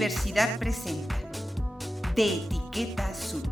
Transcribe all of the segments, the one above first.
Universidad presenta De Etiqueta Azul.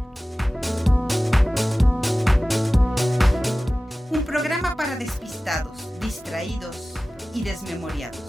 Un programa para despistados, distraídos y desmemoriados.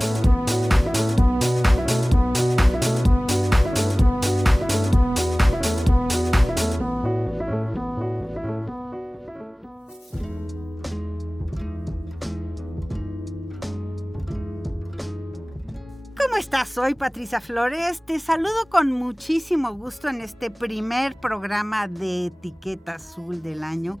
Soy Patricia Flores. Te saludo con muchísimo gusto en este primer programa de Etiqueta Azul del año.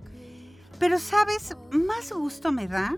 Pero sabes, más gusto me da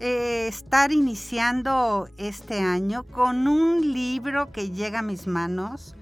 eh, estar iniciando este año con un libro que llega a mis manos,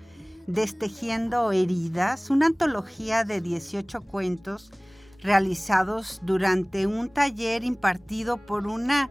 Destejiendo Heridas, una antología de 18 cuentos realizados durante un taller impartido por una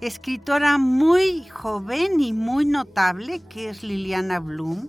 escritora muy joven y muy notable que es Liliana Bloom.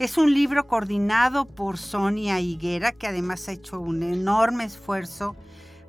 Es un libro coordinado por Sonia Higuera, que además ha hecho un enorme esfuerzo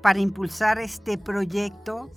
para impulsar este proyecto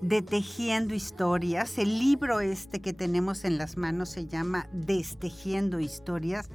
de Tejiendo Historias. El libro este que tenemos en las manos se llama Destejiendo Historias,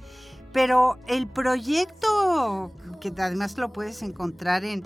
pero el proyecto, que además lo puedes encontrar en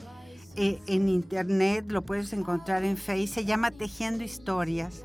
eh, en internet, lo puedes encontrar en Facebook, se llama Tejiendo Historias.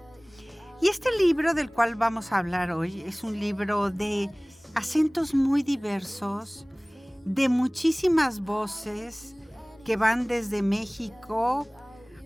Y este libro del cual vamos a hablar hoy es un libro de acentos muy diversos, de muchísimas voces que van desde México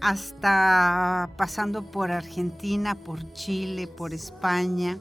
hasta pasando por Argentina, por Chile, por España,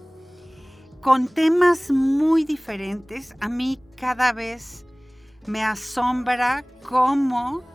con temas muy diferentes. A mí cada vez me asombra cómo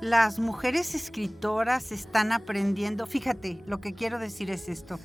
las mujeres escritoras están aprendiendo, fíjate, lo que quiero decir es esto,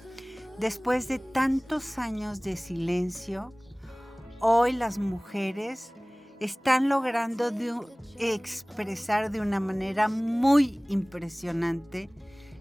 después de tantos años de silencio, hoy las mujeres están logrando expresar de una manera muy impresionante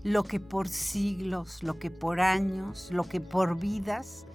lo que por siglos, lo que por años, lo que por vidas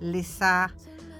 les ha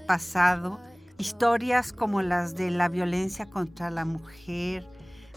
pasado. Historias como las de la violencia contra la mujer,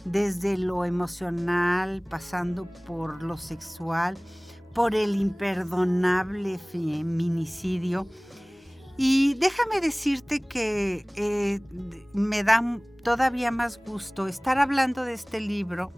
desde lo emocional, pasando por lo sexual, por el imperdonable feminicidio. Y déjame decirte que eh, me da todavía más gusto estar hablando de este libro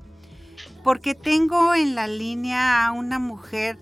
porque tengo en la línea a una mujer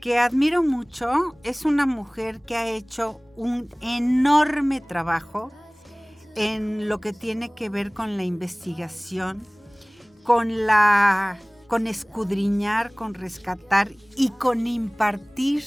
que admiro mucho. Es una mujer que ha hecho un enorme trabajo en lo que tiene que ver con la investigación, con la con escudriñar, con rescatar y con impartir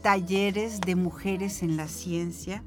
talleres de mujeres en la ciencia.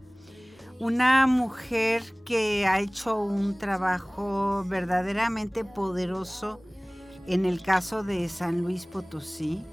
Una mujer que ha hecho un trabajo verdaderamente poderoso en el caso de San Luis Potosí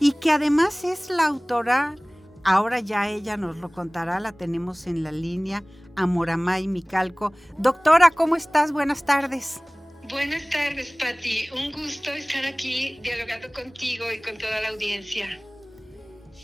y que además es la autora, ahora ya ella nos lo contará, la tenemos en la línea, Amoramay Micalco. Doctora, ¿cómo estás? Buenas tardes. Buenas tardes, Patti. Un gusto estar aquí dialogando contigo y con toda la audiencia.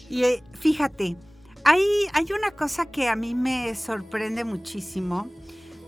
Y eh, fíjate, hay, hay una cosa que a mí me sorprende muchísimo.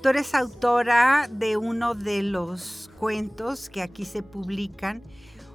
Tú eres autora de uno de los cuentos que aquí se publican,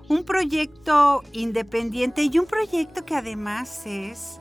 un proyecto independiente y un proyecto que además es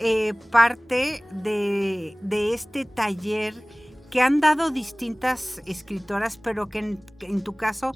eh, parte de, este taller que han dado distintas escritoras, pero que en, tu caso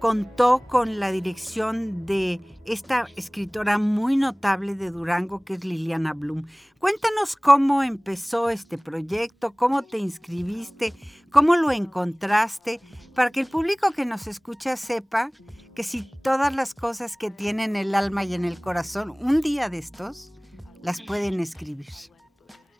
contó con la dirección de esta escritora muy notable de Durango, que es Liliana Blum. Cuéntanos cómo empezó este proyecto, cómo te inscribiste, cómo lo encontraste, para que el público que nos escucha sepa que si todas las cosas que tienen el alma y en el corazón, un día de estos, las pueden escribir.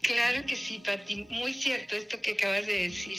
Claro que sí, Pati, muy cierto esto que acabas de decir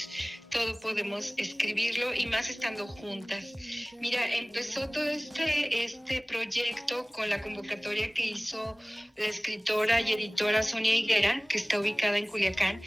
todo podemos escribirlo y más estando juntas. Mira, empezó todo este, este proyecto con la convocatoria que hizo la escritora y editora Sonia Higuera, que está ubicada en Culiacán,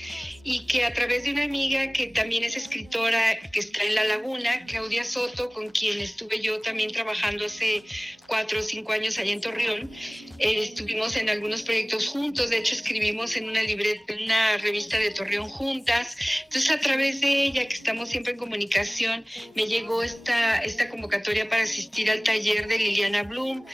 y que a través de una amiga que también es escritora, que está en La Laguna, Claudia Soto, con quien estuve yo también trabajando hace cuatro o cinco años allá en Torreón, eh, estuvimos en algunos proyectos juntos, de hecho escribimos en una libreta, en una revista de Torreón juntas, entonces a través de ella, que estamos siempre en comunicación, me llegó esta, esta convocatoria para asistir al taller de Liliana Bloom.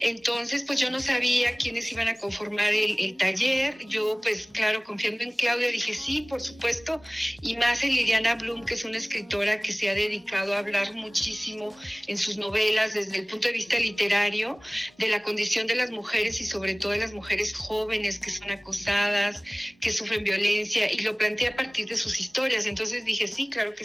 Entonces, pues yo no sabía quiénes iban a conformar el, el taller. Yo, pues claro, confiando en Claudia, dije sí, por supuesto, y más en Liliana Bloom, que es una escritora que se ha dedicado a hablar muchísimo en sus novelas desde el punto de vista literario de la condición de las mujeres y sobre todo las mujeres jóvenes que son acosadas, que sufren violencia, y lo planteé a partir de sus historias. Entonces dije, sí, claro que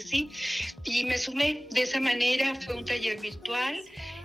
sí. Y me sumé de esa manera, fue un taller virtual.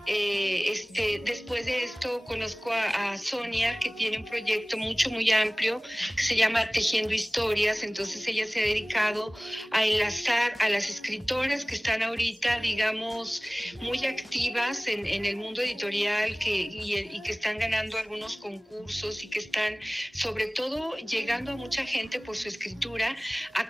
Eh, este, después de esto conozco a, Sonia, que tiene un proyecto mucho, muy amplio, que se llama Tejiendo Historias. Entonces ella se ha dedicado a enlazar a las escritoras que están ahorita, digamos, muy activas en, el mundo editorial que, y, y, que están ganando algunos concursos y que están, sobre todo, llegando a mucha gente por su escritura, a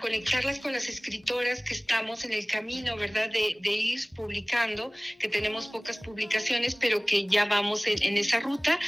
conectarlas con las escritoras que estamos en el camino, ¿verdad?, de, de ir publicando, que tenemos pocas publicaciones pero que ya vamos en, esa ruta.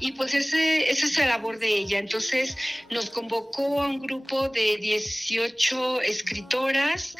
Y pues ese, esa es la labor de ella. Entonces nos convocó a un grupo de 18 escritoras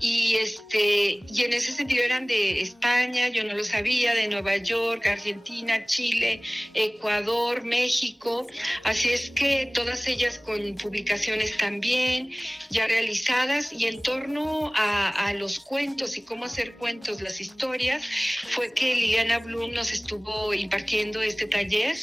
y, este, y en ese sentido eran de España, yo no lo sabía, de Nueva York, Argentina, Chile, Ecuador, México. Así es que todas ellas con publicaciones también ya realizadas y en torno a, los cuentos y cómo hacer cuentos, las historias, fue que Liliana Bloom nos estuvo impartiendo este taller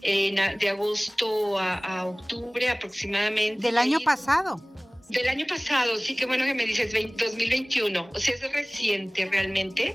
de agosto a, octubre aproximadamente. Del año pasado. Del año pasado, sí, qué bueno que me dices, 20, 2021, o sea, es reciente realmente.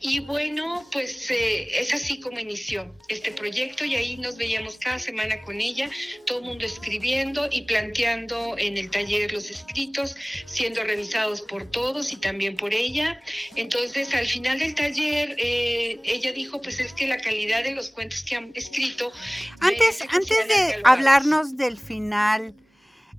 Y bueno, pues eh, es así como inició este proyecto y ahí nos veíamos cada semana con ella, todo el mundo escribiendo y planteando en el taller los escritos, siendo revisados por todos y también por ella. Entonces, al final del taller, eh, ella dijo, pues es que la calidad de los cuentos que han escrito... Antes, antes de hablarnos del final...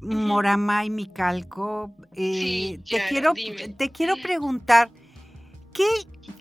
Morama y Micalco, eh, Sí, te, quiero, dime. te quiero preguntar, ¿qué,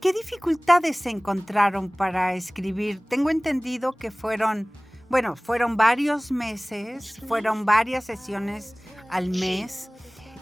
¿qué dificultades se encontraron para escribir? Tengo entendido que fueron, bueno, fueron varios meses, fueron varias sesiones al mes,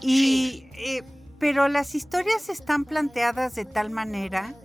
y, eh, pero las historias están planteadas de tal manera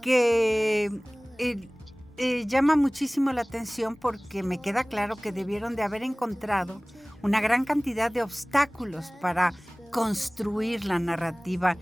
que eh, eh, llama muchísimo la atención porque me queda claro que debieron de haber encontrado una gran cantidad de obstáculos para construir la narrativa.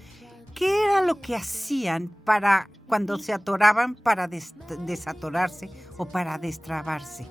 ¿Qué era lo que hacían para cuando se atoraban para des desatorarse o para destrabarse?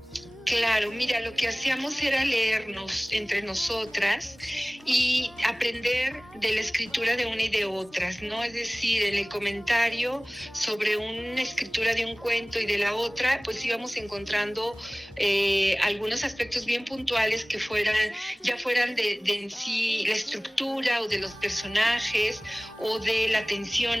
Claro, mira, lo que hacíamos era leernos entre nosotras y aprender de la escritura de una y de otras, ¿no? Es decir, en el comentario sobre una escritura de un cuento y de la otra, pues íbamos encontrando eh, algunos aspectos bien puntuales que fueran, ya fueran de, de, en sí la estructura o de los personajes o de la tensión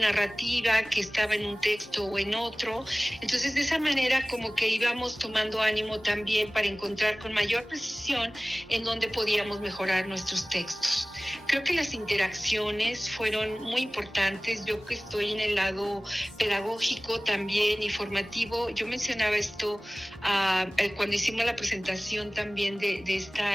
narrativa que estaba en un texto o en otro. Entonces, de esa manera como que íbamos tomando ánimo también para encontrar con mayor precisión en dónde podíamos mejorar nuestros textos. Creo que las interacciones fueron muy importantes. Yo que estoy en el lado pedagógico también y formativo, yo mencionaba esto uh, cuando hicimos la presentación también de, de, esta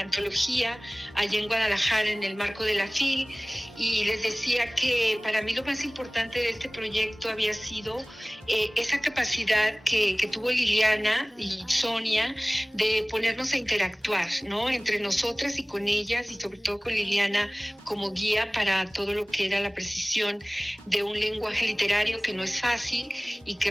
antología allá en Guadalajara en el marco de la FIL y les decía que para mí lo más importante de este proyecto había sido eh, esa capacidad que, tuvo Liliana y Sonia de ponernos a interactuar, ¿no? Entre nosotras y con ellas y sobre todo con Liliana como guía para todo lo que era la precisión de un lenguaje literario que no es fácil y que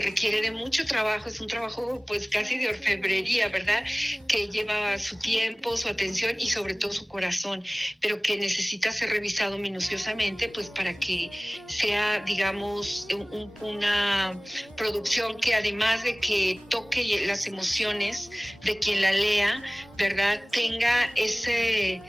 requiere de mucho trabajo, es un trabajo pues casi de orfebrería, ¿verdad? Que lleva su tiempo, su atención y sobre todo su corazón, pero que necesita ser revisado minuciosamente pues para que sea, digamos, un, una producción que además de que toque las emociones de quien la lea, ¿verdad? Tenga ese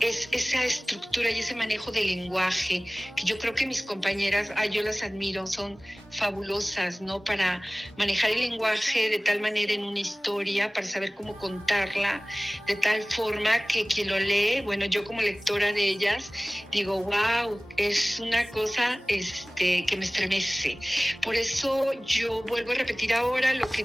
es esa estructura y ese manejo del lenguaje, que yo creo que mis compañeras, ah, yo las admiro, son fabulosas, ¿no? Para manejar el lenguaje de tal manera en una historia, para saber cómo contarla, de tal forma que quien lo lee, bueno, yo como lectora de ellas, digo, wow, es una cosa este, que me estremece. Por eso yo vuelvo a repetir ahora lo que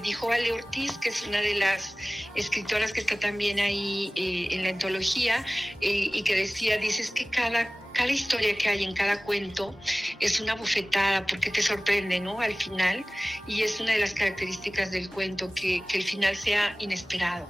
dijo Ale Ortiz, que es una de las escritoras que está también ahí eh, en la antología, eh, y que decía, dices que cada cada historia que hay en cada cuento es una bofetada porque te sorprende, ¿no? Al final, y es una de las características del cuento, que, el final sea inesperado.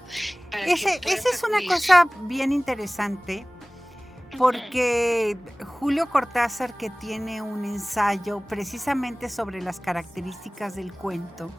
Esa es una cosa bien interesante porque Julio Cortázar, que tiene un ensayo precisamente sobre las características del cuento,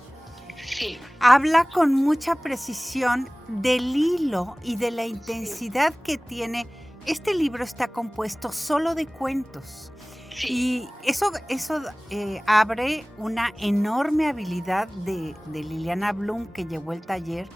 habla con mucha precisión del hilo y de la intensidad que tiene. Este libro está compuesto solo de cuentos. Y eso, eso eh, abre una enorme habilidad de, de Liliana Blum que llevó el taller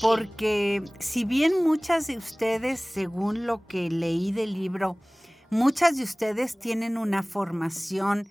porque si bien muchas de ustedes, según lo que leí del libro, muchas de ustedes tienen una formación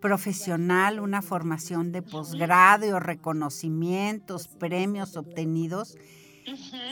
profesional, una formación de posgrado, reconocimientos, premios obtenidos,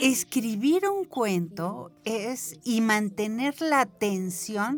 escribir un cuento es y mantener la atención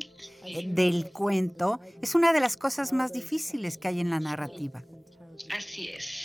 del cuento es una de las cosas más difíciles que hay en la narrativa. Así es.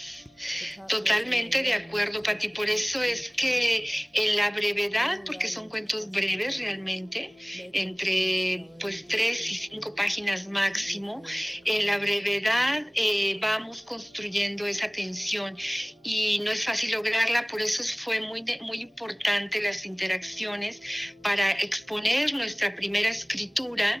Totalmente de acuerdo, Pati. Por eso es que en la brevedad, porque son cuentos breves realmente, entre pues tres y cinco páginas máximo, en la brevedad eh, vamos construyendo esa tensión y no es fácil lograrla, por eso fue muy, muy importante las interacciones para exponer nuestra primera escritura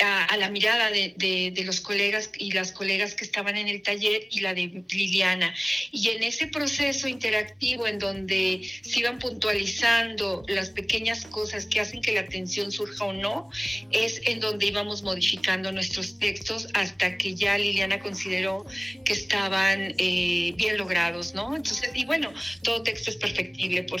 a, la mirada de, los colegas y las colegas que estaban en el taller y la de Liliana. Y en ese proceso interactivo en donde se iban puntualizando las pequeñas cosas que hacen que la atención surja o no, es en donde íbamos modificando nuestros textos hasta que ya Liliana consideró que estaban eh, bien logrados, ¿no? Entonces, y bueno, todo texto es perfectible, por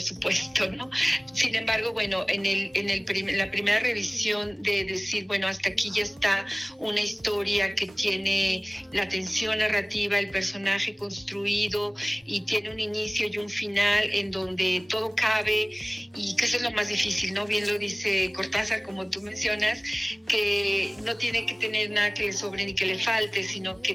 supuesto, ¿no? Sin embargo, bueno, en, el, en el la primera revisión de decir, bueno, hasta aquí aquí ya está una historia que tiene la tensión narrativa, el personaje construido y tiene un inicio y un final en donde todo cabe y que eso es lo más difícil, ¿no? Bien lo dice Cortázar, como tú mencionas, que no tiene que tener nada que le sobre ni que le falte, sino que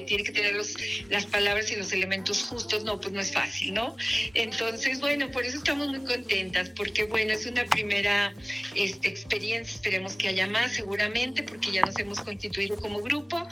tiene que tener los, las palabras y los elementos justos. No, pues no es fácil, ¿no? Entonces, bueno, por eso estamos muy contentas, porque bueno, es una primera este, experiencia, esperemos que haya más seguramente, porque ya nos hemos constituido como grupo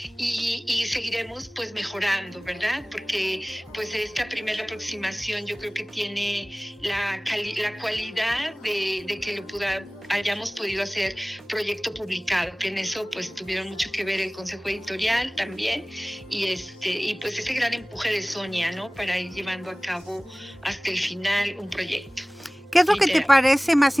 y, seguiremos pues mejorando, ¿verdad? Porque pues esta primera aproximación yo creo que tiene la, la cualidad de, que lo pueda, hayamos podido hacer proyecto publicado, que en eso pues tuvieron mucho que ver el consejo editorial también y este y pues ese gran empuje de Sonia, ¿no? Para ir llevando a cabo hasta el final un proyecto. ¿Qué es lo que te parece más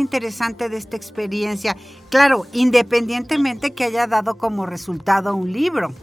interesante de esta experiencia? Claro, independientemente que haya dado como resultado un libro.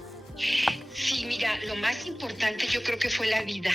Sí, mira, lo más importante yo creo que fue la vida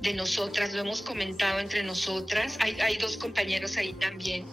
de nosotras, lo hemos comentado entre nosotras, hay, hay dos compañeros ahí también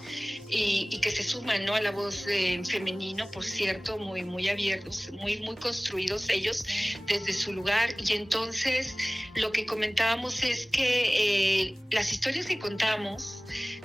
y, que se suman ¿no? a la voz eh, femenino, por cierto, muy, muy abiertos, muy, muy construidos ellos desde su lugar. Y entonces lo que comentábamos es que eh, las historias que contamos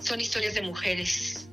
son historias de mujeres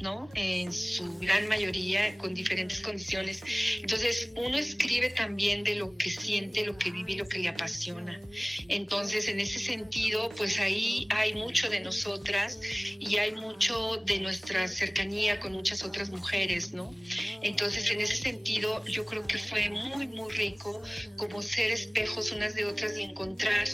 ¿no? En su gran mayoría con diferentes condiciones. Entonces, uno escribe también de lo que siente, lo que vive y lo que le apasiona. Entonces, en ese sentido, pues ahí hay mucho de nosotras y hay mucho de nuestra cercanía con muchas otras mujeres, ¿no? Entonces, en ese sentido, yo creo que fue muy, muy rico como ser espejos unas de otras y encontrar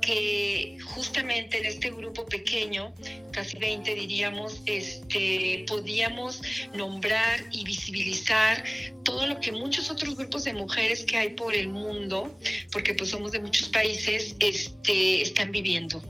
que justamente en este grupo pequeño, casi 20 diríamos, este podíamos nombrar y visibilizar todo lo que muchos otros grupos de mujeres que hay por el mundo, porque pues somos de muchos países, este, están viviendo.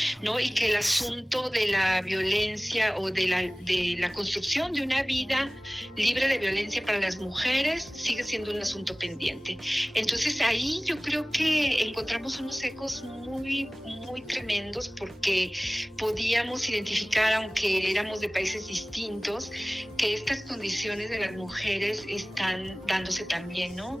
¿No? Y que el asunto de la violencia o de la, de la construcción de una vida libre de violencia para las mujeres sigue siendo un asunto pendiente. Entonces ahí yo creo que encontramos unos ecos muy, muy tremendos porque podíamos identificar, aunque éramos de países distintos, que estas condiciones de las mujeres están dándose también, ¿no?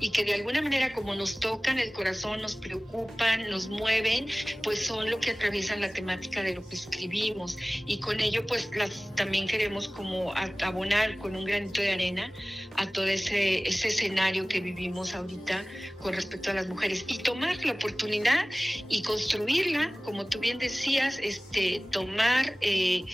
Y que de alguna manera como nos tocan el corazón, nos preocupan, nos mueven, pues son lo que atraviesan la temática de lo que escribimos y con ello pues las, también queremos como abonar con un granito de arena a todo ese, escenario que vivimos ahorita con respecto a las mujeres y tomar la oportunidad y construirla, como tú bien decías, este, tomar eh,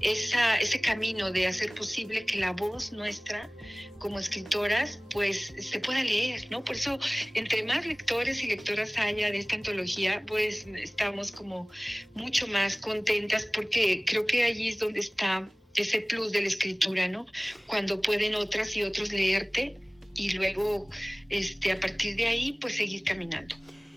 ese camino de hacer posible que la voz nuestra como escritoras, pues se pueda leer, ¿no? Por eso, entre más lectores y lectoras haya de esta antología, pues estamos como mucho más contentas porque creo que allí es donde está ese plus de la escritura, ¿no? Cuando pueden otras y otros leerte y luego, este, a partir de ahí, pues seguir caminando.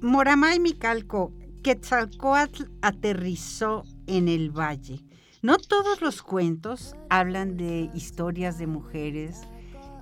Moramay Micalco, Quetzalcoatl aterrizó en el valle. No todos los cuentos hablan de historias de mujeres,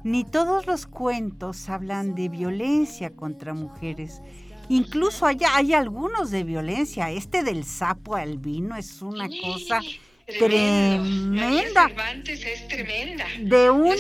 ni todos los cuentos hablan de violencia contra mujeres. Incluso hay, hay algunos de violencia. Este del sapo albino es una cosa tremenda. es tremenda. De un,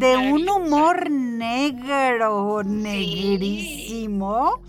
de un humor negro, negrísimo.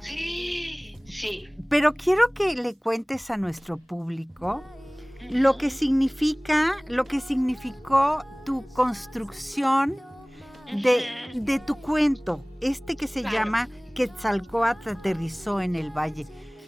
Sí, sí. Pero quiero que le cuentes a nuestro público lo que significa, lo que significó tu construcción de, tu cuento, este que se llama Quetzalcoatl aterrizó en el valle.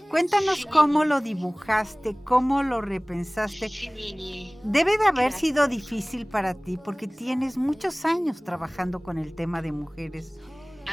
Cuéntanos cómo lo dibujaste, cómo lo repensaste. Debe de haber sido difícil para ti porque tienes muchos años trabajando con el tema de mujeres.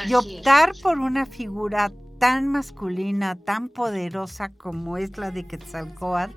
y optar por una figura tan masculina, tan poderosa como es la de Quetzalcoatl,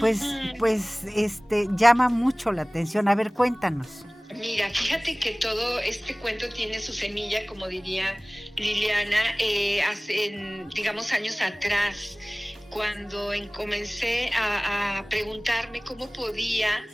pues, pues este, llama mucho la atención. A ver, cuéntanos. Mira, fíjate que todo este cuento tiene su semilla, como diría Liliana, eh, hace, digamos, años atrás, cuando comencé a, a preguntarme cómo podía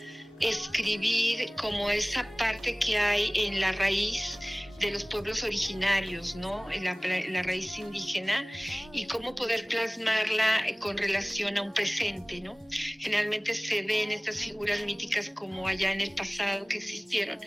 escribir como esa parte que hay en la raíz de los pueblos originarios, ¿no? La, raíz indígena y cómo poder plasmarla con relación a un presente, ¿no? Generalmente se ven estas figuras míticas como allá en el pasado que existieron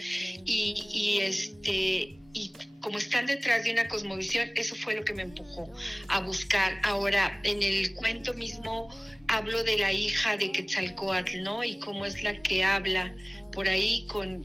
y, y este y como están detrás de una cosmovisión, eso fue lo que me empujó a buscar. Ahora, en el cuento mismo hablo de la hija de Quetzalcoatl, ¿no? Y cómo es la que habla por ahí con,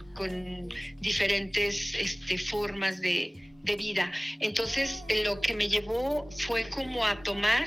diferentes este, formas de, de vida. Entonces, lo que me llevó fue como a tomar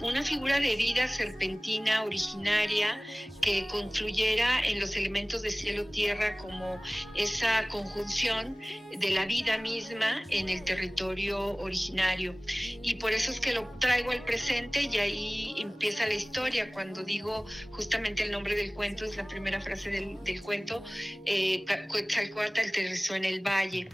una figura de vida serpentina, originaria, que confluyera en los elementos de cielo-tierra como esa conjunción de la vida misma en el territorio originario. Y por eso es que lo traigo al presente y ahí empieza la historia. Cuando digo justamente el nombre del cuento, es la primera frase del, cuento, eh, aterrizó en el valle.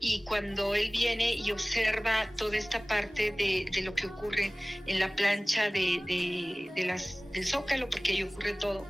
Y cuando él viene y observa toda esta parte de lo que ocurre en la plancha de, las, del zócalo, porque ahí ocurre todo,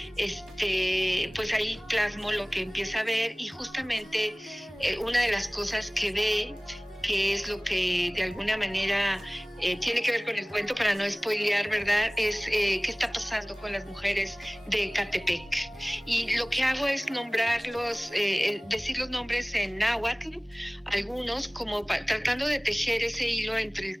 este, pues ahí plasmo lo que empieza a ver y justamente eh, una de las cosas que ve que es lo que de alguna manera eh, tiene que ver con el cuento, para no spoilear, ¿verdad? Es eh, qué está pasando con las mujeres de Catepec. Y lo que hago es nombrarlos, eh, decir los nombres en náhuatl, algunos, como tratando de tejer ese hilo entre el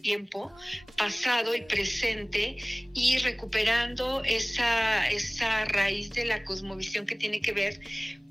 tiempo pasado y presente y recuperando esa, esa raíz de la cosmovisión que tiene que ver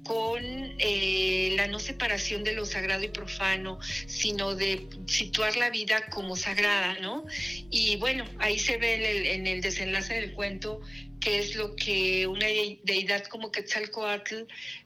con eh, la no separación de lo sagrado y profano, sino de situar la vida como sagrada, ¿no? Y bueno, ahí se ve en el, desenlace del cuento qué es lo que una deidad como Quetzalcoatl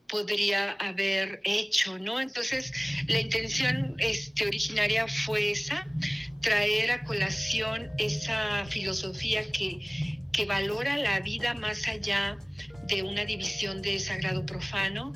podría haber hecho, ¿no? Entonces, la intención este, originaria fue esa, traer a colación esa filosofía que, que valora la vida más allá de una división de sagrado profano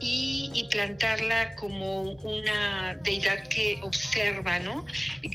y, plantarla como una deidad que observa, ¿no?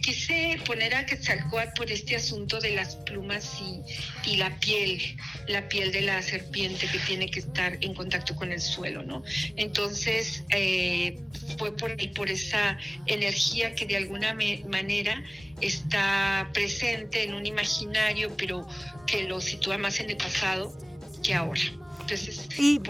Quise poner a Quetzalcóatl por este asunto de las plumas y, y, la piel, la piel de la serpiente que tiene que estar en contacto con el suelo, ¿no? Entonces, eh, fue por, por esa energía que de alguna manera está presente en un imaginario, pero que lo sitúa más en el pasado que ahora. Entonces, y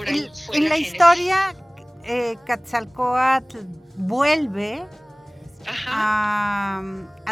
en, la, historia, eh, Quetzalcoatl vuelve a,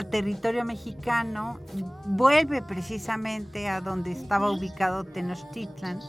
territorio mexicano, vuelve precisamente a donde estaba ubicado Tenochtitlan.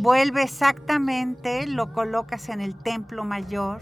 Vuelve exactamente, lo colocas en el templo mayor,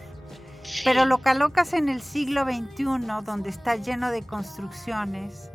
pero lo colocas en el siglo XXI, donde está lleno de construcciones.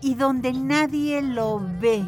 Y donde nadie lo ve.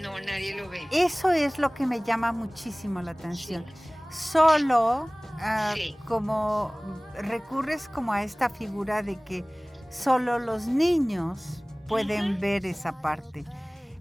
No, nadie lo ve. Eso es lo que me llama muchísimo la atención. solo ah, como recurres como a esta figura de que solo los niños pueden ver esa parte.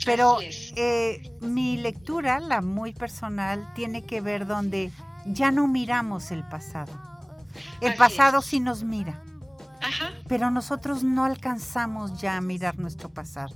Pero eh, mi lectura, la muy personal, tiene que ver donde ya no miramos el pasado. El pasado sí nos mira. Pero nosotros no alcanzamos ya a mirar nuestro pasado.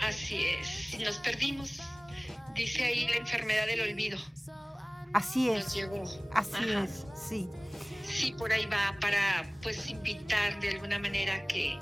Así es. Nos perdimos. Dice ahí la enfermedad del olvido. Así es. Así es, sí. Sí, por ahí va para pues invitar de alguna manera que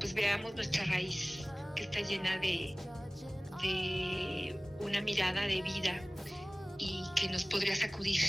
pues veamos nuestra raíz que está llena de, de una mirada de vida y que nos podría sacudir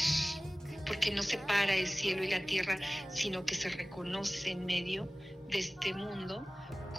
porque no separa el cielo y la tierra, sino que se reconoce en medio de este mundo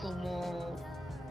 como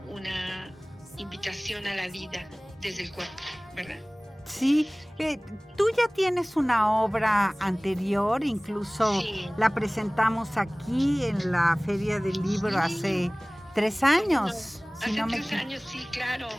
una invitación a la vida desde el cuerpo, ¿verdad? Sí, eh, tú ya tienes una obra anterior, incluso la presentamos aquí en la Feria del Libro hace tres años. hace tres años, sí, claro.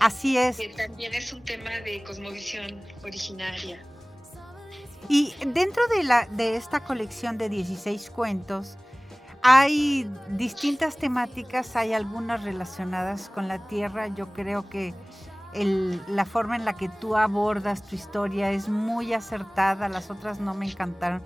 Así es. Que también es un tema de cosmovisión originaria. Y dentro de, la, de esta colección de 16 cuentos, hay distintas temáticas, hay algunas relacionadas con la tierra. Yo creo que la forma en la que tú abordas tu historia es muy acertada, las otras no me encantaron.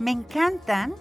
Me encantan,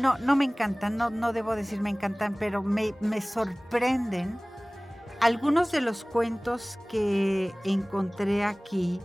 no, no me encantan, no, no debo decir me encantan, pero me, me sorprenden algunos de los cuentos que encontré aquí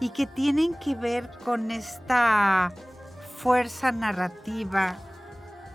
y que tienen que ver con esta fuerza narrativa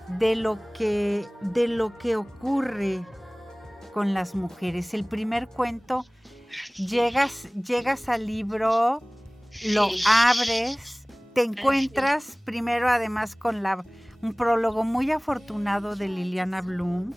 de lo que, de lo que ocurre con las mujeres. El primer cuento, llegas, llegas al libro, lo abres, te encuentras primero además con la, un prólogo muy afortunado de Liliana Bloom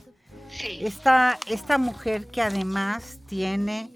esta, esta mujer que además tiene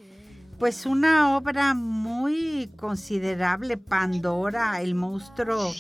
pues una obra muy considerable, Pandora, el monstruo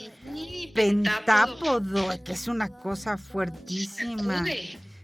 pentápodo, que es una cosa fuertísima.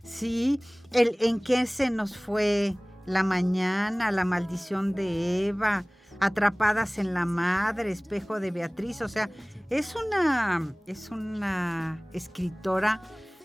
Sí, el en qué se nos fue la mañana, la maldición de Eva, atrapadas en la madre, espejo de Beatriz, o sea, es una es una escritora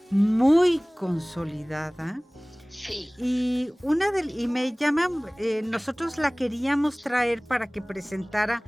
muy consolidada. Sí. Y una del y me llama, eh, nosotros la queríamos traer para que presentara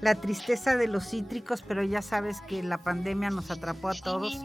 la tristeza de los cítricos, pero ya sabes que la pandemia nos atrapó a todos.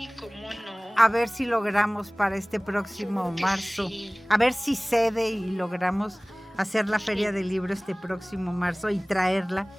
A ver si logramos para este próximo marzo, a ver si cede y logramos hacer la feria del libro este próximo marzo y traerla,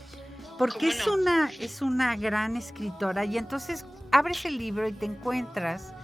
porque es una es una gran escritora. Y entonces abres el libro y te encuentras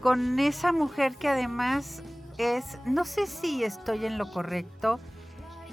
con esa mujer que además es, no sé si estoy en lo correcto,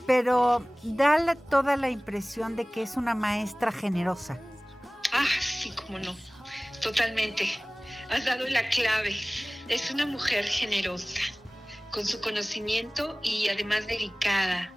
pero da toda la impresión de que es una maestra generosa. Ah, sí, cómo no, totalmente. Has dado la clave. Es una mujer generosa, con su conocimiento y además delicada,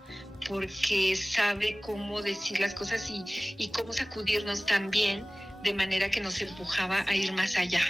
porque sabe cómo decir las cosas y, y cómo sacudirnos también de manera que nos empujaba a ir más allá.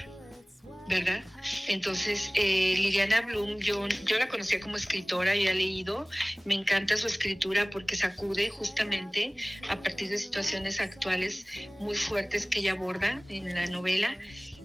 ¿Verdad? Entonces, eh, Liliana Bloom, yo, yo la conocía como escritora y he leído, me encanta su escritura porque sacude justamente a partir de situaciones actuales muy fuertes que ella aborda en la novela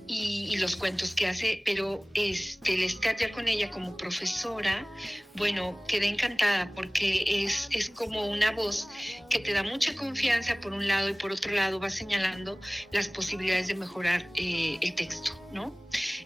y, los cuentos que hace, pero este, el estar ya con ella como profesora, bueno, quedé encantada porque es, es como una voz que te da mucha confianza por un lado y por otro lado va señalando las posibilidades de mejorar eh, el texto, ¿no?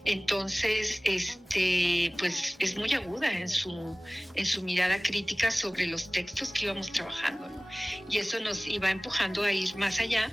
Entonces, este, pues es muy aguda en su, en su mirada crítica sobre los textos que íbamos trabajando, ¿no? Y eso nos iba empujando a ir más allá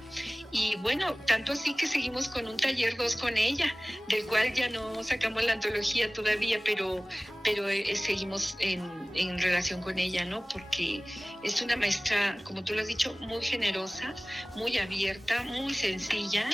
y bueno, tanto así que seguimos con un taller 2 con ella, del cual ya no sacamos la antología todavía, pero, pero eh, seguimos en, relación con ella, ¿no? Porque es una maestra, como tú lo has dicho, muy generosa, muy abierta, muy sencilla,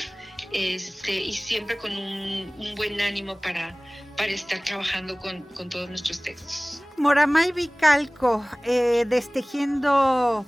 este, y siempre con un, buen ánimo para, para estar trabajando con, con todos nuestros textos. Moramay Vicalco, eh, destejiendo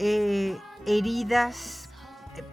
eh, heridas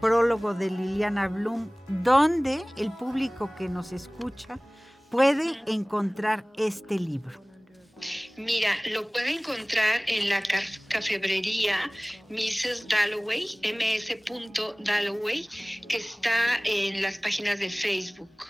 prólogo de Liliana Bloom, donde el público que nos escucha puede encontrar este libro. Mira, lo puede encontrar en la cafebrería Mrs. Dalloway, ms. Dalloway, que está en las páginas de Facebook.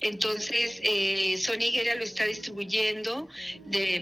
Entonces, eh, Sonia Higuera lo está distribuyendo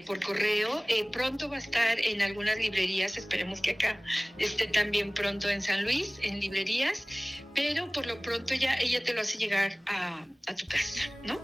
por correo. Eh, pronto va a estar en algunas librerías, esperemos que acá esté también pronto en San Luis, en librerías pero por lo pronto ya ella te lo hace llegar a, tu casa, ¿no?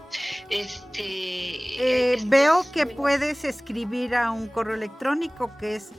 Este, eh, veo que puedes escribir a un correo electrónico que es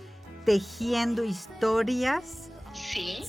tejiendo historias. Sí.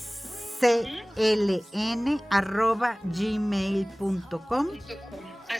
cln arroba gmail.com.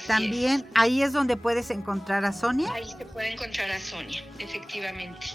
También ahí es donde puedes encontrar a Sonia. Ahí se puede encontrar a Sonia, efectivamente.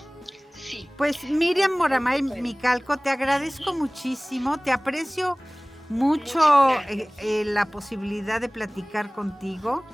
Sí. Pues Miriam Moramay Micalco, te agradezco muchísimo, te aprecio mucho eh, eh, la posibilidad de platicar contigo.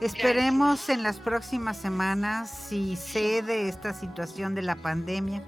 Esperemos en las próximas semanas, si cede esta situación de la pandemia,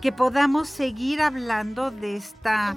que podamos seguir hablando de esta,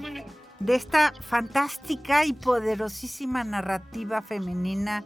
de esta fantástica y poderosísima narrativa femenina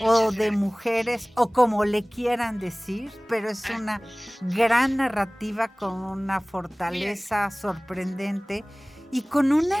o de mujeres o como le quieran decir, pero es una gran narrativa con una fortaleza sorprendente y con una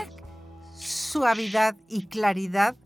suavidad y claridad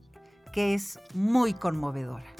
que es muy conmovedora.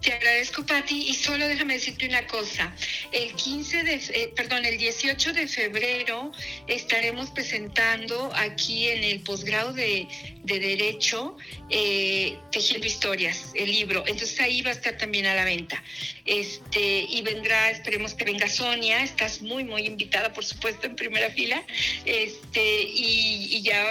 Te agradezco, Patti, y solo déjame decirte una cosa. El 15 de, eh, perdón, el 18 de febrero estaremos presentando aquí en el posgrado de, Derecho eh, Tejiendo Historias, el libro. Entonces ahí va a estar también a la venta. Este, y vendrá, esperemos que venga Sonia, estás muy, muy invitada, por supuesto, en primera fila. Este, y, ya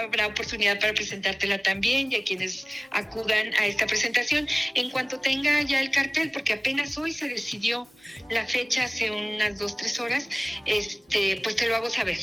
habrá oportunidad para presentártela también y a quienes acudan a esta presentación. En cuanto tenga ya el cartel, porque apenas hoy se decidió la fecha hace unas dos, tres horas, este, pues te lo hago saber.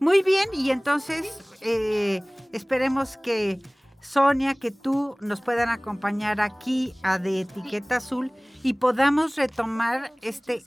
Muy bien, y entonces eh, esperemos que Sonia, que tú nos puedan acompañar aquí a De Etiqueta Azul y podamos retomar este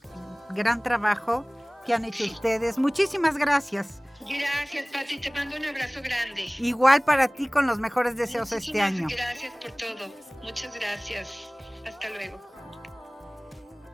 gran trabajo que han hecho ustedes. Muchísimas gracias. Gracias, Pati. Te mando un abrazo grande. Igual para ti, con los mejores deseos este año. Gracias por todo. Muchas gracias. Hasta luego.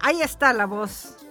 Ahí está la voz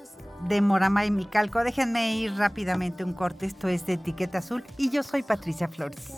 de Morama y Micalco. Déjenme ir rápidamente un corte. Esto es de Etiqueta Azul y yo soy Patricia Flores.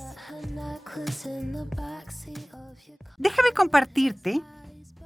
Déjame compartirte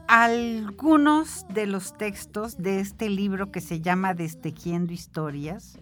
algunos de los textos de este libro que se llama Destejiendo Historias,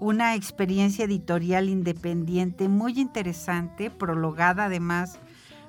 una experiencia editorial independiente muy interesante, prologada además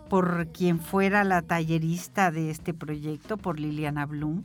por quien fuera la tallerista de este proyecto, por Liliana Blum.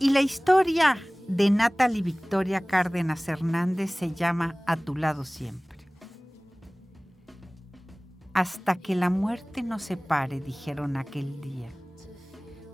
Y la historia de Natalie Victoria Cárdenas Hernández se llama A tu lado siempre. Hasta que la muerte nos separe, dijeron aquel día,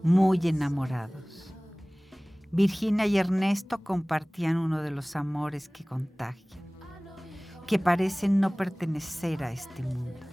muy enamorados. Virginia y Ernesto compartían uno de los amores que contagian, que parecen no pertenecer a este mundo.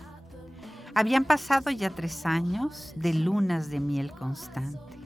Habían pasado ya tres años de lunas de miel constante.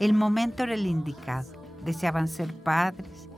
El momento era el indicado. Deseaban ser padres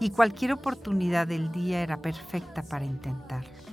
y cualquier oportunidad del día era perfecta para intentarlo.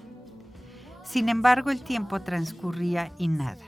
Sin embargo, el tiempo transcurría y nada.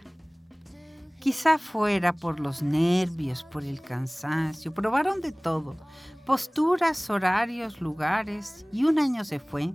Quizá fuera por los nervios, por el cansancio, probaron de todo, posturas, horarios, lugares, y un año se fue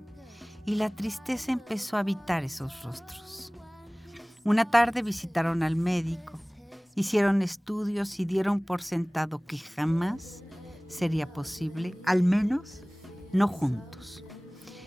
y la tristeza empezó a habitar esos rostros. Una tarde visitaron al médico, hicieron estudios y dieron por sentado que jamás sería posible, al menos no juntos.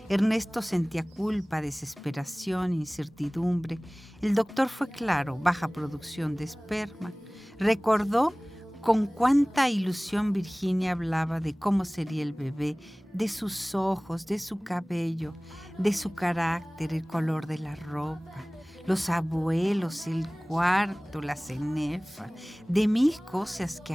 Ernesto sentía culpa, desesperación, incertidumbre. El doctor fue claro, baja producción de esperma. Recordó con cuánta ilusión Virginia hablaba de cómo sería el bebé, de sus ojos, de su cabello, de su carácter, el color de la ropa los abuelos, el cuarto, la cenefa, de mil cosas que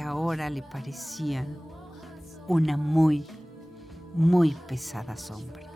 ahora le parecían una muy, muy pesada sombra.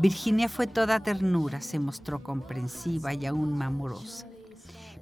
Virginia fue toda ternura, se mostró comprensiva y aún amorosa,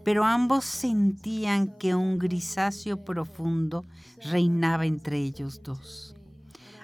pero ambos sentían que un grisáceo profundo reinaba entre ellos dos.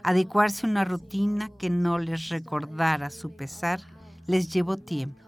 Adecuarse a una rutina que no les recordara su pesar les llevó tiempo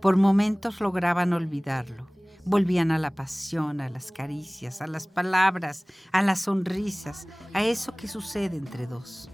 por momentos lograban olvidarlo. Volvían a la pasión, a las caricias, a las palabras, a las sonrisas, a eso que sucede entre dos.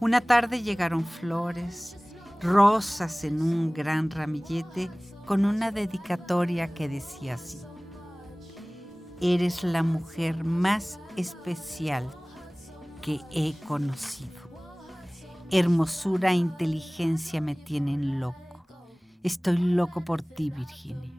Una tarde llegaron flores, rosas en un gran ramillete con una dedicatoria que decía así. Eres la mujer más especial que he conocido. Hermosura e inteligencia me tienen loco. Estoy loco por ti, Virginia.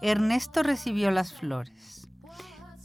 Ernesto recibió las flores.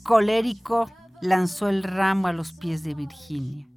Colérico lanzó el ramo a los pies de Virginia.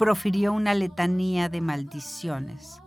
Profirió una letanía de maldiciones.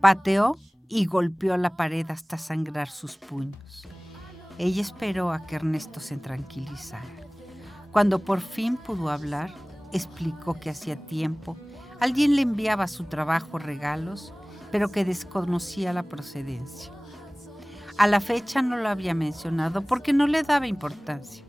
Pateó y golpeó la pared hasta sangrar sus puños. Ella esperó a que Ernesto se tranquilizara. Cuando por fin pudo hablar, explicó que hacía tiempo alguien le enviaba a su trabajo regalos, pero que desconocía la procedencia. A la fecha no lo había mencionado porque no le daba importancia.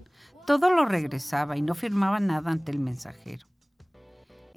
Todo lo regresaba y no firmaba nada ante el mensajero.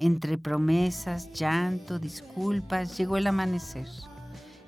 Entre promesas, llanto, disculpas, llegó el amanecer.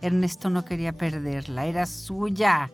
Ernesto no quería perderla, era suya.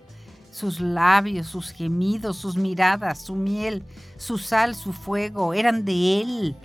Sus labios, sus gemidos, sus miradas, su miel, su sal, su fuego, eran de él.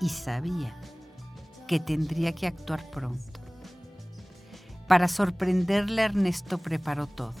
Y sabía que tendría que actuar pronto. Para sorprenderle, Ernesto preparó todo.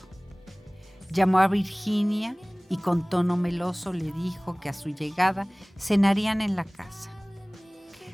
Llamó a Virginia y con tono meloso le dijo que a su llegada cenarían en la casa.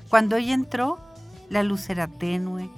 Cuando ella entró, la luz era tenue,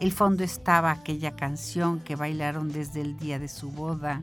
el fondo estaba aquella canción que bailaron desde el día de su boda,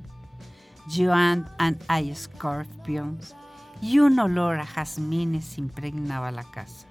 Joan and I Scorpions, y un olor a jazmines impregnaba la casa.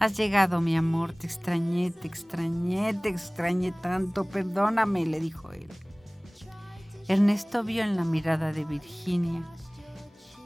Has llegado, mi amor, te extrañé, te extrañé, te extrañé tanto, perdóname, le dijo él. Ernesto vio en la mirada de Virginia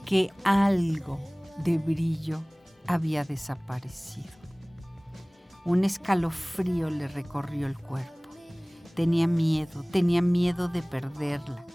que algo de brillo había desaparecido. Un escalofrío le recorrió el cuerpo. Tenía miedo, tenía miedo de perderla.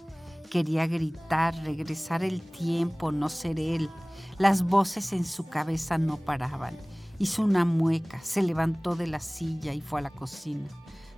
Quería gritar, regresar el tiempo, no ser él. Las voces en su cabeza no paraban Hizo una mueca, se levantó de la silla y fue a la cocina.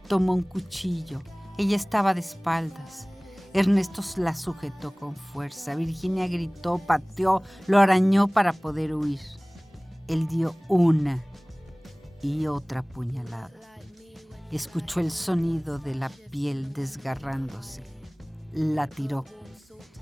Tomó un cuchillo. Ella estaba de espaldas. Ernesto la sujetó con fuerza. Virginia gritó, pateó, lo arañó para poder huir. Él dio una y otra puñalada. Escuchó el sonido de la piel desgarrándose. La tiró.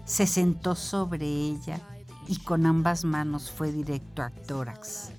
Se sentó sobre ella y con ambas manos fue directo a tórax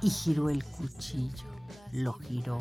y giró el cuchillo. Lo giró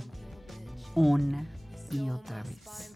una y otra vez.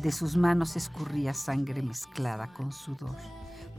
De sus manos escurría sangre mezclada con sudor,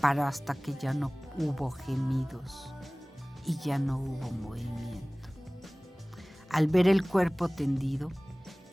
para hasta que ya no hubo gemidos y ya no hubo movimiento. Al ver el cuerpo tendido,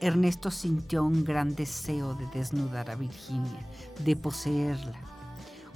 Ernesto sintió un gran deseo de desnudar a Virginia, de poseerla,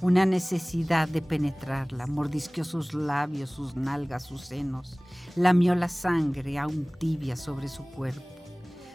una necesidad de penetrarla. Mordisqueó sus labios, sus nalgas, sus senos. Lamió la sangre aún tibia sobre su cuerpo.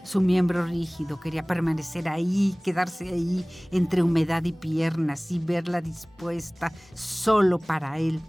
Su miembro rígido quería permanecer ahí, quedarse ahí entre humedad y piernas y verla dispuesta solo para él.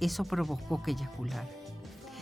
Eso provocó que eyaculara.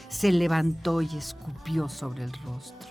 Se levantó y escupió sobre el rostro.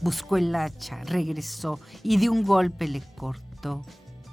Buscó el hacha, regresó y de un golpe le cortó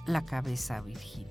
la cabeza a Virginia.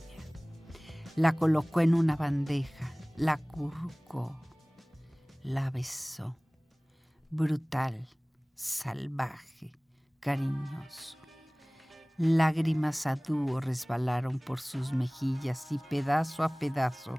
La colocó en una bandeja, la currucó, la besó. Brutal, salvaje, cariñoso. Lágrimas a dúo resbalaron por sus mejillas y pedazo a pedazo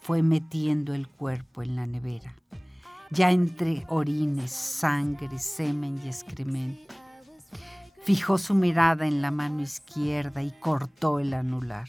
fue metiendo el cuerpo en la nevera, ya entre orines, sangre, semen y excremento. Fijó su mirada en la mano izquierda y cortó el anular.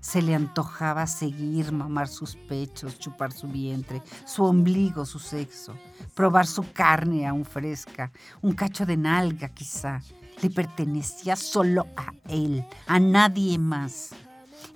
Se le antojaba seguir, mamar sus pechos, chupar su vientre, su ombligo, su sexo, probar su carne aún fresca, un cacho de nalga quizá. Le pertenecía solo a él, a nadie más.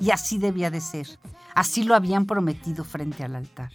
Y así debía de ser. Así lo habían prometido frente al altar.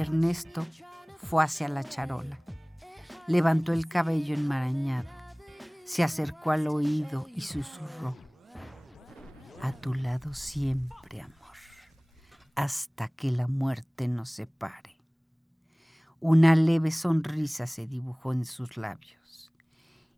Ernesto fue hacia la charola. Levantó el cabello enmarañado. Se acercó al oído y susurró a tu lado siempre, amor, hasta que la muerte nos separe. Una leve sonrisa se dibujó en sus labios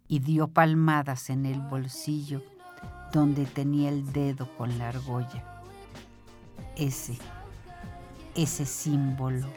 y dio palmadas en el bolsillo donde tenía el dedo con la argolla. Ese, ese símbolo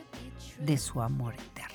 de su amor eterno.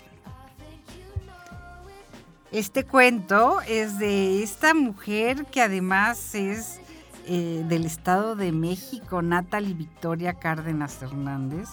Este cuento es de esta mujer que además es eh, del Estado de México, Natalie Victoria Cárdenas Hernández,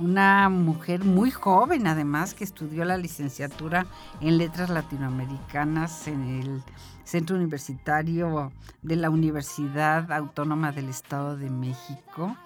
una mujer muy joven además que estudió la licenciatura en letras latinoamericanas en el Centro Universitario de la Universidad Autónoma del Estado de México.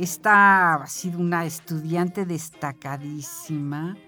Esta ha sido una estudiante destacadísima.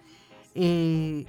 Eh,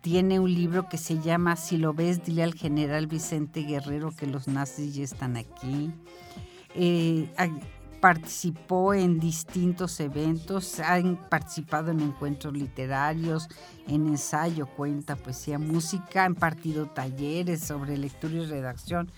tiene un libro que se llama Si lo ves, dile al general Vicente Guerrero que los nazis ya están aquí. Eh, participó en distintos eventos, ha participado en encuentros literarios, en ensayo, cuenta, poesía, música, ha impartido talleres sobre lectura y redacción.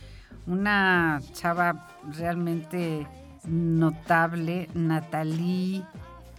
Una chava realmente notable, Natalie,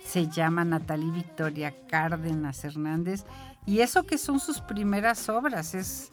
se llama Natalie Victoria Cárdenas Hernández, y eso que son sus primeras obras, es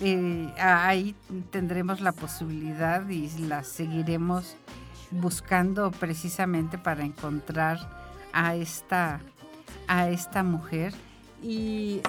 eh, ahí tendremos la posibilidad y la seguiremos buscando precisamente para encontrar a esta, a esta mujer. Y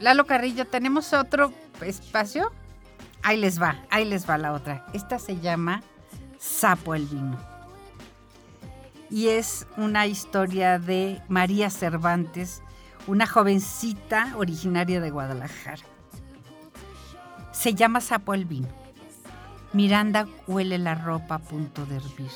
Lalo Carrillo, ¿tenemos otro espacio? Ahí les va, ahí les va la otra. Esta se llama Sapo el vino. Y es una historia de María Cervantes, una jovencita originaria de Guadalajara. Se llama Sapo el vino. Miranda huele la ropa a punto de hervir.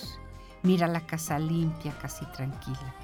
Mira la casa limpia, casi tranquila.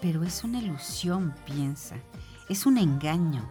Pero es una ilusión, piensa. Es un engaño.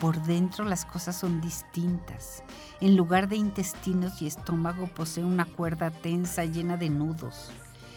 Por dentro las cosas son distintas. En lugar de intestinos y estómago posee una cuerda tensa llena de nudos.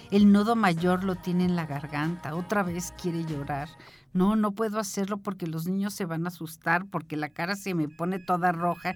El nudo mayor lo tiene en la garganta. Otra vez quiere llorar. No, no puedo hacerlo porque los niños se van a asustar, porque la cara se me pone toda roja,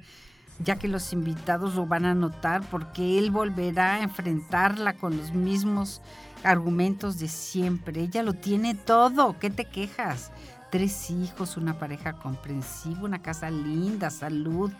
ya que los invitados lo van a notar, porque él volverá a enfrentarla con los mismos argumentos de siempre. Ella lo tiene todo, ¿qué te quejas? Tres hijos, una pareja comprensiva, una casa linda, salud.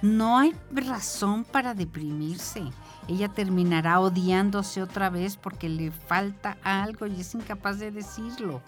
No hay razón para deprimirse. Ella terminará odiándose otra vez porque le falta algo y es incapaz de decirlo.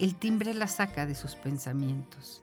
El timbre la saca de sus pensamientos.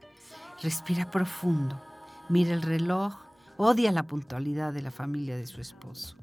Respira profundo, mira el reloj, odia la puntualidad de la familia de su esposo.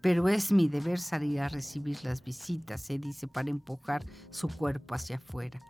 Pero es mi deber salir a recibir las visitas, se dice para empujar su cuerpo hacia afuera.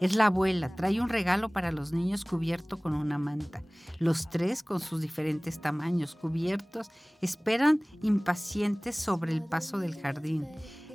Es la abuela, trae un regalo para los niños cubierto con una manta. Los tres, con sus diferentes tamaños cubiertos, esperan impacientes sobre el paso del jardín.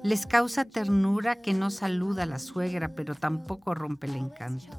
Les causa ternura que no saluda a la suegra, pero tampoco rompe el encanto.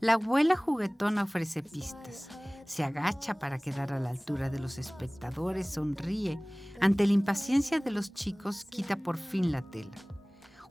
La abuela juguetona ofrece pistas. Se agacha para quedar a la altura de los espectadores, sonríe. Ante la impaciencia de los chicos, quita por fin la tela.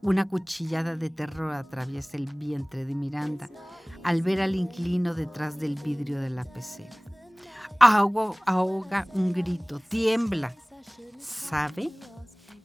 Una cuchillada de terror atraviesa el vientre de Miranda al ver al inclino detrás del vidrio de la pecera. ahoga un grito, tiembla. ¿Sabe?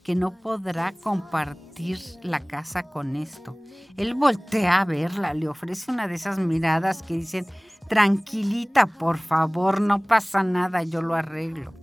que no podrá compartir la casa con esto. Él voltea a verla, le ofrece una de esas miradas que dicen, tranquilita, por favor, no pasa nada, yo lo arreglo.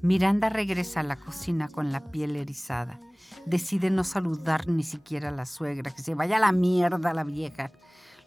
Miranda regresa a la cocina con la piel erizada. Decide no saludar ni siquiera a la suegra, que se vaya a la mierda la vieja.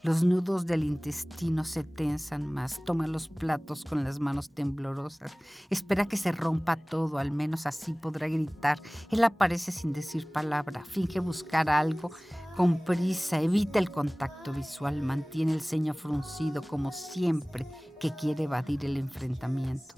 Los nudos del intestino se tensan más. Toma los platos con las manos temblorosas. Espera que se rompa todo, al menos así podrá gritar. Él aparece sin decir palabra. Finge buscar algo con prisa. Evita el contacto visual. Mantiene el ceño fruncido como siempre que quiere evadir el enfrentamiento.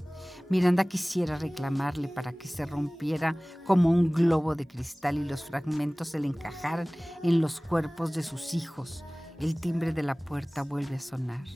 Miranda quisiera reclamarle para que se rompiera como un globo de cristal y los fragmentos se le encajaran en los cuerpos de sus hijos. El timbre de la puerta vuelve a sonar.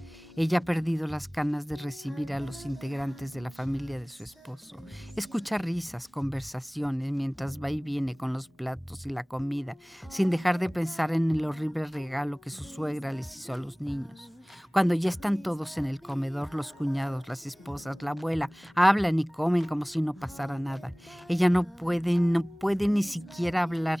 Ella ha perdido las ganas de recibir a los integrantes de la familia de su esposo. Escucha risas, conversaciones mientras va y viene con los platos y la comida, sin dejar de pensar en el horrible regalo que su suegra les hizo a los niños. Cuando ya están todos en el comedor, los cuñados, las esposas, la abuela, hablan y comen como si no pasara nada. Ella no puede, no puede ni siquiera hablar.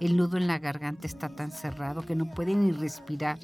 El nudo en la garganta está tan cerrado que no puede ni respirar.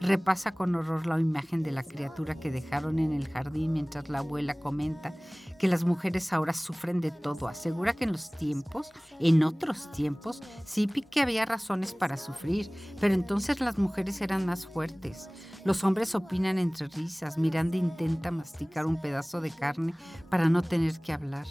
Repasa con horror la imagen de la criatura que dejaron en el jardín mientras la abuela comenta que las mujeres ahora sufren de todo. Asegura que en los tiempos, en otros tiempos, sí que había razones para sufrir, pero entonces las mujeres eran más fuertes. Los hombres opinan entre risas. Miranda intenta masticar un pedazo de carne para no tener que hablar,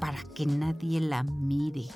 para que nadie la mire.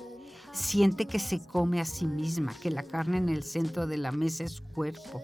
Siente que se come a sí misma, que la carne en el centro de la mesa es cuerpo.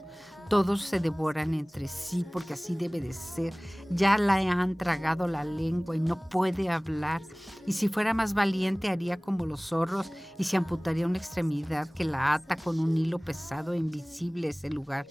Todos se devoran entre sí porque así debe de ser. Ya la han tragado la lengua y no puede hablar. Y si fuera más valiente haría como los zorros y se amputaría una extremidad que la ata con un hilo pesado e invisible ese lugar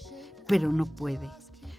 pero no puede.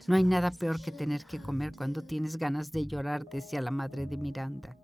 No hay nada peor que tener que comer cuando tienes ganas de llorar, decía la madre de Miranda.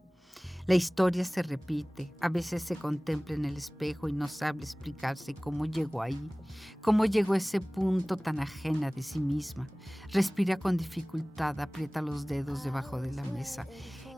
La historia se repite, a veces se contempla en el espejo y no sabe explicarse cómo llegó ahí, cómo llegó a ese punto tan ajena de sí misma. Respira con dificultad, aprieta los dedos debajo de la mesa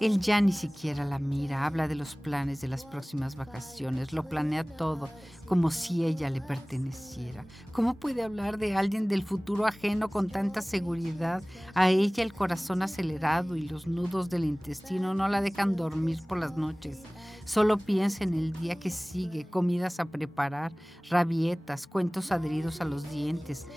él ya ni siquiera la mira, habla de los planes de las próximas vacaciones, lo planea todo como si ella le perteneciera. ¿Cómo puede hablar de alguien del futuro ajeno con tanta seguridad? A ella el corazón acelerado y los nudos del intestino no la dejan dormir por las noches. Solo piensa en el día que sigue, comidas a preparar, rabietas, cuentos adheridos a los dientes,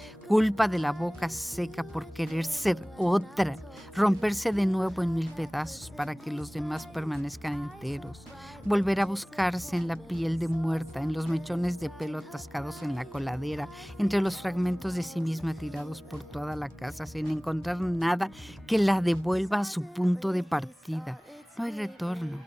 culpa de la boca seca por querer ser otra, romperse de nuevo en mil pedazos para que los demás permanezcan enteros, volver a buscarse en la piel de muerta, en los mechones de pelo atascados en la coladera, entre los fragmentos de sí misma tirados por toda la casa sin encontrar nada que la devuelva a su punto de partida. No hay retorno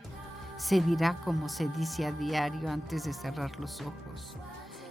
se dirá como se dice a diario antes de cerrar los ojos.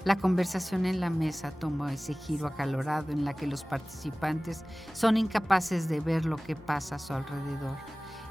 La conversación en la mesa toma ese giro acalorado en la que los participantes son incapaces de ver lo que pasa a su alrededor.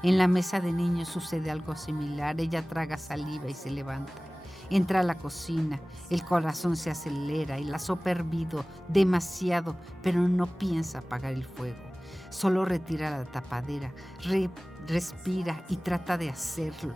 En la mesa de niños sucede algo similar. Ella traga saliva y se levanta. Entra a la cocina, el corazón se acelera y la sopa hervido demasiado, pero no piensa apagar el fuego. Solo retira la tapadera, respira y trata de hacerlo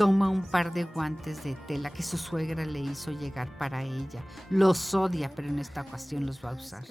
Toma un par de guantes de tela que su suegra le hizo llegar para ella. Los odia, pero en esta ocasión los va a usar.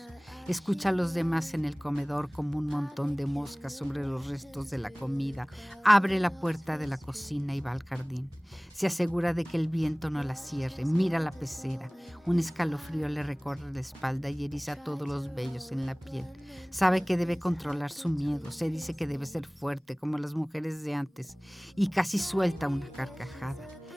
Escucha a los demás en el comedor como un montón de moscas sobre los restos de la comida. Abre la puerta de la cocina y va al jardín. Se asegura de que el viento no la cierre. Mira la pecera. Un escalofrío le recorre la espalda y eriza todos los vellos en la piel. Sabe que debe controlar su miedo. Se dice que debe ser fuerte como las mujeres de antes y casi suelta una carcajada.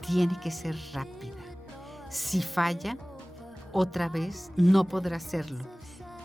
Tiene que ser rápida. Si falla, otra vez no podrá hacerlo.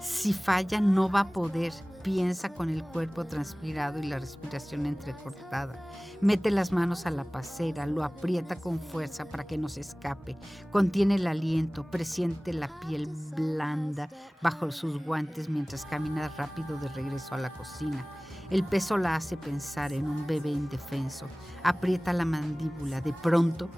Si falla, no va a poder. Piensa con el cuerpo transpirado y la respiración entrecortada. Mete las manos a la pasera, lo aprieta con fuerza para que no se escape. Contiene el aliento, presiente la piel blanda bajo sus guantes mientras camina rápido de regreso a la cocina. El peso la hace pensar en un bebé indefenso. Aprieta la mandíbula. De pronto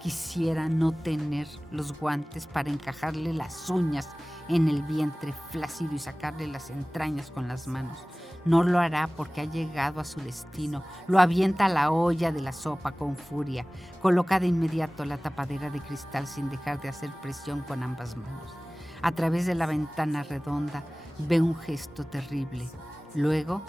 quisiera no tener los guantes para encajarle las uñas en el vientre flácido y sacarle las entrañas con las manos. No lo hará porque ha llegado a su destino. Lo avienta a la olla de la sopa con furia. Coloca de inmediato la tapadera de cristal sin dejar de hacer presión con ambas manos. A través de la ventana redonda ve un gesto terrible. Luego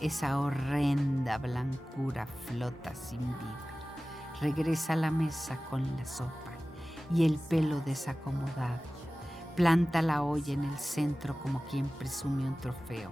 esa horrenda blancura flota sin vida. Regresa a la mesa con la sopa y el pelo desacomodado. Planta la olla en el centro como quien presume un trofeo.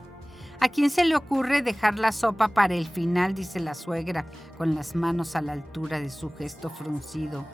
¿A quién se le ocurre dejar la sopa para el final? dice la suegra, con las manos a la altura de su gesto fruncido.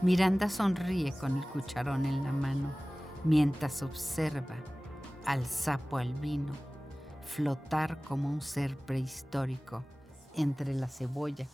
Miranda sonríe con el cucharón en la mano, mientras observa al sapo albino flotar como un ser prehistórico entre la cebolla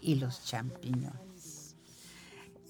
y los champiñones.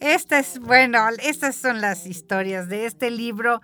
Estas, bueno, estas son las historias de este libro,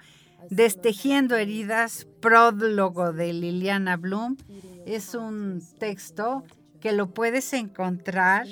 Destejiendo heridas, prólogo de Liliana Bloom. Es un texto que lo puedes encontrar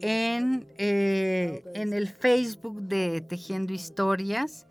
en, eh, en el Facebook de Tejiendo Historias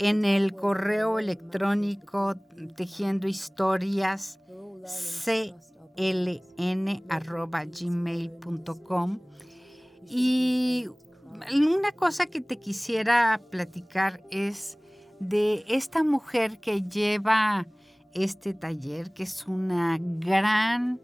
en el correo electrónico tejiendo historias cln.gmail.com y una cosa que te quisiera platicar es de esta mujer que lleva este taller, que es una gran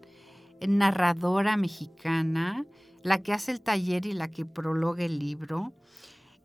narradora mexicana, la que hace el taller y la que prologa el libro.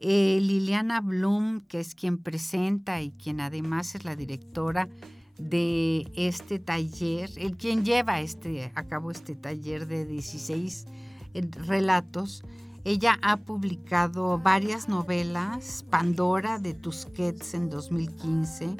Eh, Liliana Blum, que es quien presenta y quien además es la directora de este taller, el quien lleva este, a cabo este taller de 16 eh, relatos. Ella ha publicado varias novelas, Pandora de Tusquets en 2015,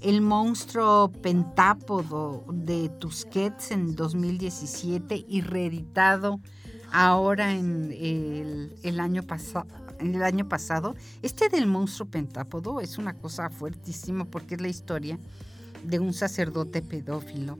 El monstruo pentápodo de Tusquets en 2017 y reeditado ahora en el, año pasado. El año pasado, este del monstruo pentápodo es una cosa fuertísima porque es la historia de un sacerdote pedófilo.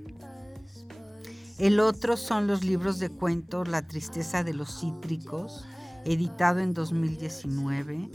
El otro son los libros de cuentos La tristeza de los cítricos, editado en 2019.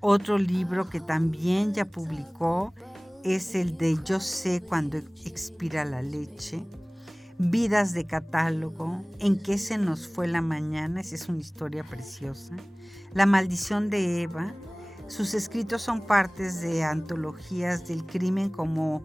Otro libro que también ya publicó es el de Yo sé cuando expira la leche. Vidas de catálogo, En qué se nos fue la mañana, esa es una historia preciosa. La maldición de Eva, sus escritos son partes de antologías del crimen como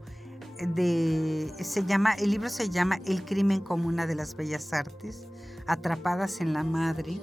de se llama el libro se llama El crimen como una de las bellas artes, Atrapadas en la madre,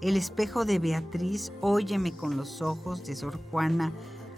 El espejo de Beatriz, Óyeme con los ojos de Sor Juana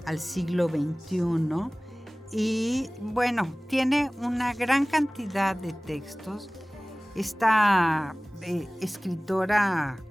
al siglo XXI y bueno, tiene una gran cantidad de textos. Esta eh, escritora,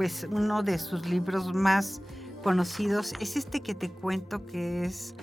pues uno de sus libros más conocidos es este que te cuento que es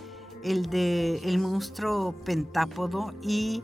el de El monstruo pentápodo y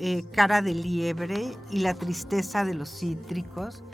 eh, Cara de liebre y La tristeza de los cítricos,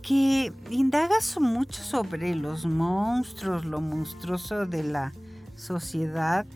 que indaga mucho sobre los monstruos, lo monstruoso de la sociedad.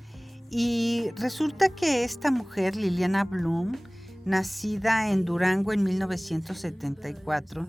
Y resulta que esta mujer, Liliana Bloom, nacida en Durango en 1974,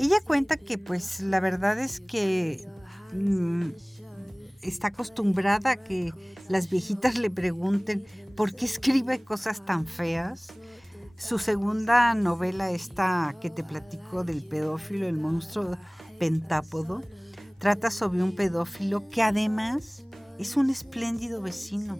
ella cuenta que pues la verdad es que mm, está acostumbrada a que las viejitas le pregunten por qué escribe cosas tan feas. Su segunda novela, esta que te platico del pedófilo, el monstruo pentápodo, trata sobre un pedófilo que además es un espléndido vecino.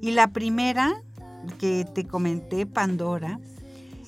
Y la primera que te comenté, Pandora,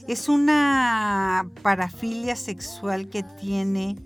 es una parafilia sexual que tiene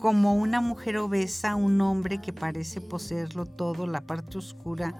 como una mujer obesa un hombre que parece poseerlo todo, la parte oscura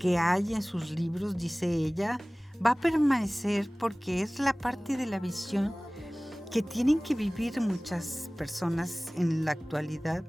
que hay en sus libros, dice ella, va a permanecer porque es la parte de la visión que tienen que vivir muchas personas en la actualidad.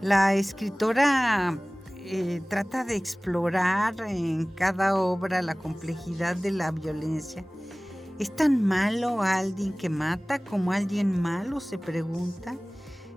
La escritora eh, trata de explorar en cada obra la complejidad de la violencia. ¿Es tan malo alguien que mata como alguien malo? se pregunta.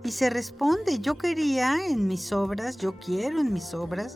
Y se responde, yo quería en mis obras, yo quiero en mis obras,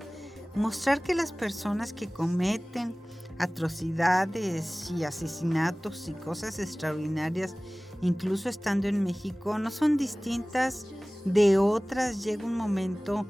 mostrar que las personas que cometen atrocidades y asesinatos y cosas extraordinarias, incluso estando en México, no son distintas de otras. Llega un momento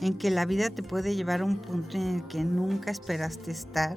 en que la vida te puede llevar a un punto en el que nunca esperaste estar.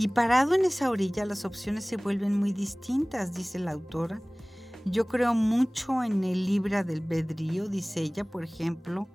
Y parado en esa orilla las opciones se vuelven muy distintas, dice la autora. Yo creo mucho en el libre del bedrío, dice ella, por ejemplo.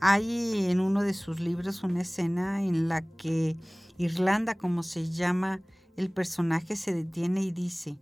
Hay en uno de sus libros una escena en la que Irlanda, como se llama, el personaje se detiene y dice,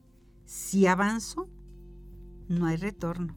si avanzo, no hay retorno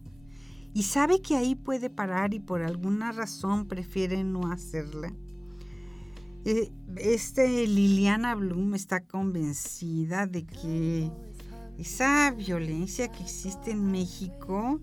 y sabe que ahí puede parar y por alguna razón prefiere no hacerla. Eh, este Liliana Bloom está convencida de que esa violencia que existe en México,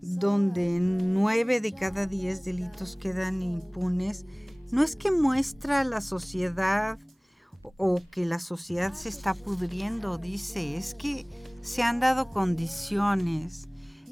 donde nueve de cada diez delitos quedan impunes, no es que muestra la sociedad o que la sociedad se está pudriendo, dice, es que se han dado condiciones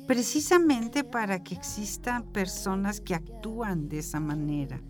precisamente para que existan personas que actúan de esa manera.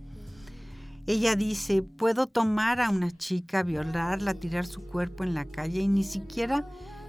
Ella dice, puedo tomar a una chica, violarla, tirar su cuerpo en la calle y ni siquiera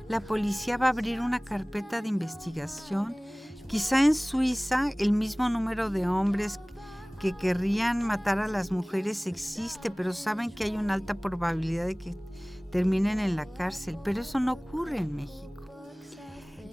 la policía va a abrir una carpeta de investigación. Quizá en Suiza el mismo número de hombres que querrían matar a las mujeres existe, pero saben que hay una alta probabilidad de que terminen en la cárcel, pero eso no ocurre en México.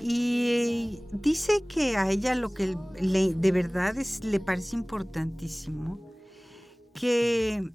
Y dice que a ella lo que le, de verdad le parece importantísimo, que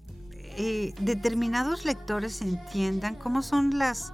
eh, determinados lectores entiendan cómo son las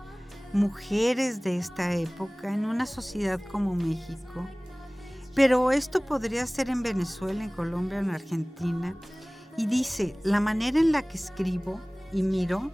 mujeres de esta época en una sociedad como México. Pero esto podría ser en Venezuela, en Colombia, en Argentina. Y dice, la manera en la que escribo y miro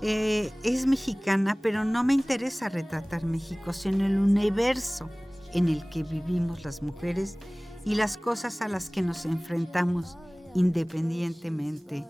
eh, es mexicana, pero no me interesa retratar México, sino el universo en el que vivimos las mujeres y las cosas a las que nos enfrentamos independientemente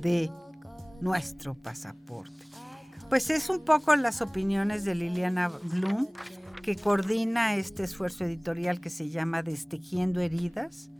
de nuestro pasaporte. Pues es un poco las opiniones de Liliana Bloom, que coordina este esfuerzo editorial que se llama Destejiendo Heridas,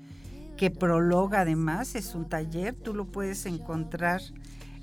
que prologa además, es un taller, tú lo puedes encontrar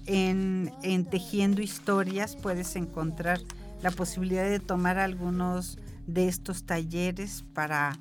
en, Tejiendo Historias puedes encontrar la posibilidad de tomar algunos de estos talleres para,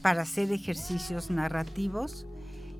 para hacer ejercicios narrativos.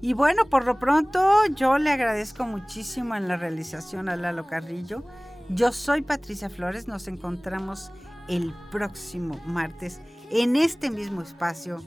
Y bueno, por lo pronto yo le agradezco muchísimo en la realización a Lalo Carrillo. Yo soy Patricia Flores, nos encontramos el próximo martes en este mismo espacio.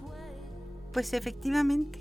Pues efectivamente,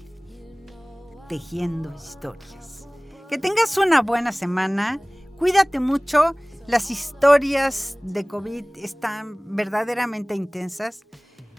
tejiendo historias. Que tengas una buena semana. Cuídate mucho. Las historias de COVID están verdaderamente intensas.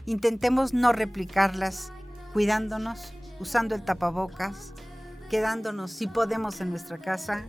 Intentemos no replicarlas, cuidándonos, usando el tapabocas, quedándonos si podemos en nuestra casa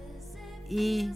y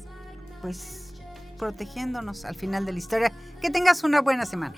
pues protegiéndonos al final de la historia. Que tengas una buena semana.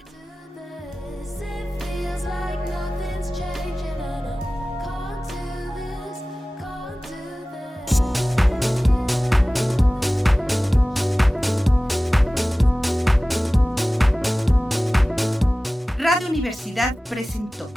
Universidad presentó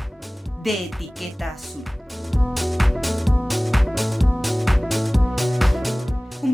De Etiqueta Azul.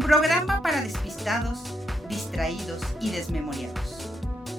Programa para despistados, distraídos y desmemoriados.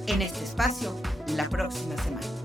En este espacio, la próxima semana.